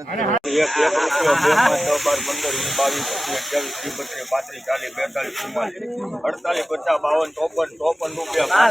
એક એક રૂપિયો બે પાંચ દસ બાર પંદર વીસ બાવીસ પચીસ અઠ્યાવીસ ત્રીસ બત્રીસ પાંત્રીસ ચાલીસ બેતાલીસ ચુમ્માલીસ અડતાલીસ પચાસ બાવન ચોપન ચોપન રૂપિયા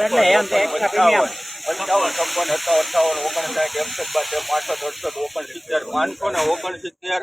પંચાવન પંચાવન છપ્પન સત્તાવન અઠાવન ઓગણસાઠ એકસઠ બાસઠ પાસઠ અડસઠ ઓગણસિત્તેર પાંચસો ને ઓગણસિત્તેર.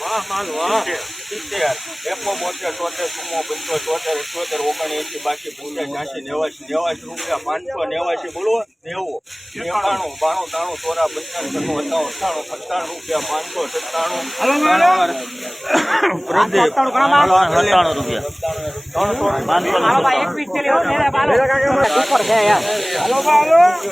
વાહ માલ વાહ. સિત્તેર. એકો બોતેર ચોતેર ચુમ્મો પંચો ચોતેર અઠ્યોતેર ઓગણએંસી બાકી પંચાસ છ્યાસી નેવાસી નેવાસી રૂપિયા પાંચસો નેવાસી બોલો નેવું નેવાણું બાણું ત્રાણું ચોરા પંચાણું અઠાણું અઠાણું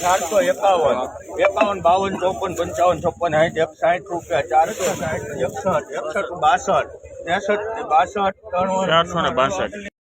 ચારસો એકાવન એકાવન બાવન ચોપન પંચાવન છપ્પન એક સાઠ રૂપિયા ચારસો સાઠ એકસઠ એકસઠ બાસઠ ત્રેસઠ બાસઠ ત્રણ ચારસો ને બાસઠ.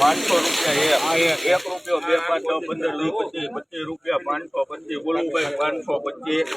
પાંચસો રૂપિયા એક એક રૂપિયો બે પાંચ દસ પંદર વીસ પચીસ પચીસ રૂપિયા પાંચસો પચીસ. બોલુભાઈ પાંચસો પચીસ.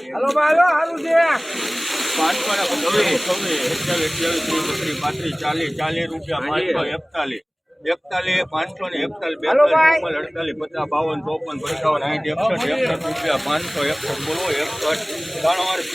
પાંચસો ને છવ્વીસ છવ્વીસ અઠ્યાવીસ અઠ્યાવીસ ત્રીસ બત્રીસ પાંત્રીસ ચાલીસ ચાલીસ રૂપિયા પાંચસો એકતાલીસ. એકતાલીસ પાંચસો ને એકતાલીસ બેતાલીસ અડતાલીસ પચાસ બાવન ચોપન પંચાવન સાઠ એકસઠ એકસઠ રૂપિયા પાંચસો એકસઠ બોલો એકસઠ ત્રણ વર્ષ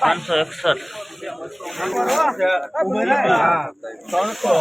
પાંચસો એકસઠ ત્રણસો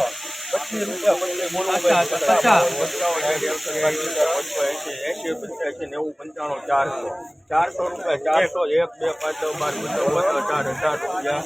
ચારસો. રૂપિયા ચારસો એક બે પાંચ બાર પંદર ચાર હજાર રૂપિયા.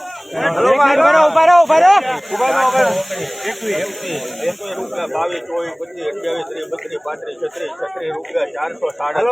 બાવીસ ચોવીસ પચીસ અઠ્યાવીસ ત્રીસ બત્રીસ પાંત્રીસ છત્રીસ છત્રીસ રૂપિયા ચારસો સાડત્રીસ.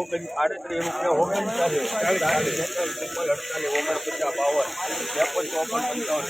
ઓગણ આડત્રીસ રૂપિયા ઓગણચાલીસ. ચાલીસ બેતાલીસ ચુમ્માલીસ અડતાલીસ ઓગણપચાસ બાવન. ત્રેપન ચોપન પંચાવન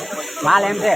માલ એમ છે.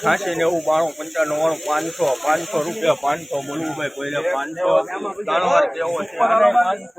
છ્યાસી નેવું બાણું પંચાણું પાંચસો પાંચસો રૂપિયા પાંચસો બોલવું ભાઈ પહેલા પાંચસો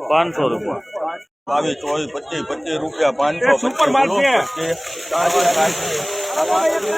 પાંચસો રૂપિયા. બાવીસ ચોવીસ પચીસ પચીસ રૂપિયા પાંચસો સુપર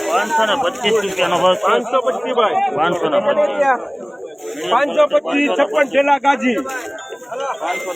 પાંચસો ને પચીસ રૂપિયાનો ભાવ પાંચસો પચીસ ભાઈ. પાંચસો ને પચીસ. પાંચસો પચીસ છપ્પન છેલ્લા ગાજી. પાંચસો.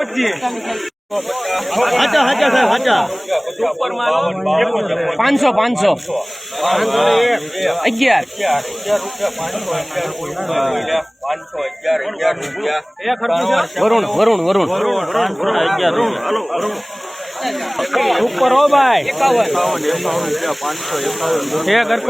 પચીસ, પાંચસો. પાંચસો પાંચસો અગિયાર. વરુણ વરુણ વરુણ. ઉપર હો ભાઈ. પાંચસો એકાવન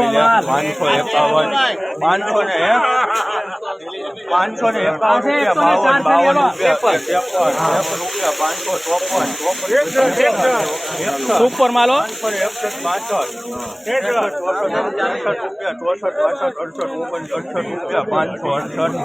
પાંચસો એકાવન, પાંચસો ને પાંચસો ને એકાવન રૂપિયા બાવન રૂપિયા પાંચસો ચોપન સુપર માલો એકસઠ બાસઠ રૂપિયા ચોસઠ બાસઠ અડસઠ ઓગણ અડસઠ રૂપિયા પાંચસો અડસઠ.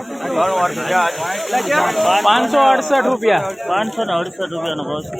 પાંચસો અડસઠ રૂપિયા. પાંચસો ને અડસઠ રૂપિયાનો ભાવ છે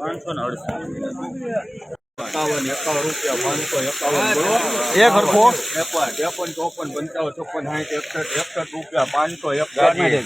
પાંચસો ને અડસઠ. એકાવન એકાવન રૂપિયા પાંચસો એકાવન બોલો. એ ઘરકો ત્રેપન ત્રેપન ચોપન પંચાવન છપ્પન સાઠ એકસઠ એકસઠ રૂપિયા પાંચસો એક ગાડી.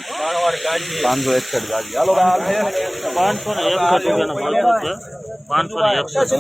પાંચસો એકસઠ ગાડી. હાલો પાંચસો ને એકસઠ રૂપિયાનો પાંચસો ને એકસઠ.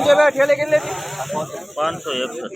પાંચસો એકસઠ.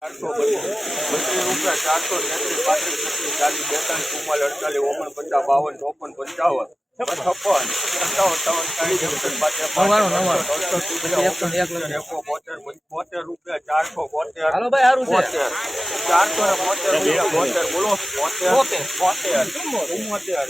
ચારસો બત્રીસ. રૂપિયા ચારસો તેત્રીસ પાંત્રીસ છત્રીસ ચાલીસ બેતાલીસ ચુમ્માલીસ અડતાલીસ ઓગણપચાસ બાવન ચોપન પંચાવન. છપ્પન એકસઠ બાસઠ રૂપિયા એકો બોતેર રૂપિયા ચારસો બોતેર બોતેર ચારસો રૂપિયા બોતેર બોતેર બોતેર ચુમ્મોતેર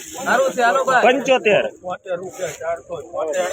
પંચોતેર. બોતેર રૂપિયા ચારસો બોતેર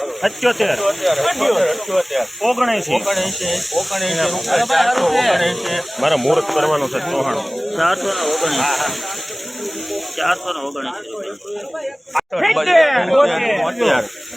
ચારસો મારે મુહૂર્ત કરવાનું છે ચૌહાણ ચારસો ને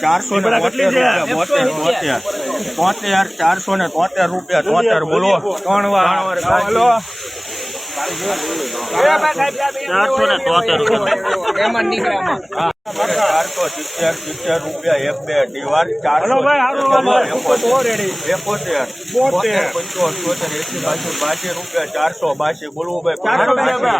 ચારસો ને બોતેર. ચારસો ને તોતેર રૂપિયા. તોતેર બોલો. ત્રણ વાર. ચારસો ને તોતેર રૂપિયા. ચારસો સિત્તેર સિત્તેર રૂપિયા એક બે દિવાર ચારસો હલો ભાઈ, હારું, હારું. એકોતેર. બોતેર. પંચોતેર એસી બાસી બાસી રૂપિયા ચારસો બાસી બોલવું ભાઈ.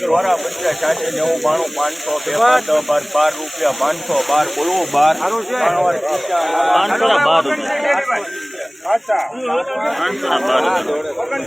ચોરા પચાસ છ્યાસી નેવું બાણું પાંચસો બે પાંચ બાર બાર રૂપિયા પાંચસો બાર બોલવું બાર. પચાસ, બાર રૂપિયા. પાંચસો બાર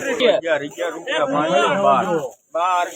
રૂપિયા. અગિયાર અગિયાર રૂપિયા પાંચસો બાર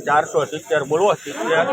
ચારસો સિત્તેર બોલવો સિત્તેર.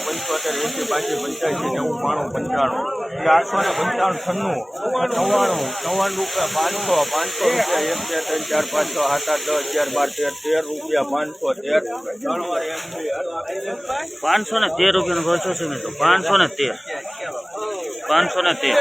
પંચોતેર એસી પાંચી પંચ્યાસી નેવું બાણું પંચાણું ચારસો ને પંચાણું છન્નું નવ્વાણું નવ્વાણું રૂપિયા પાંચસો પાંચસો રૂપિયા એક બે ત્રણ ચાર પાંચ છ સાત દસ અગિયાર બાર તેર તેર રૂપિયા પાંચસો તેર. પાંચસો ને તેર રૂપિયાનો ખર્ચો છે મિત્રો. પાંચસો ને તેર. પાંચસો ને તેર.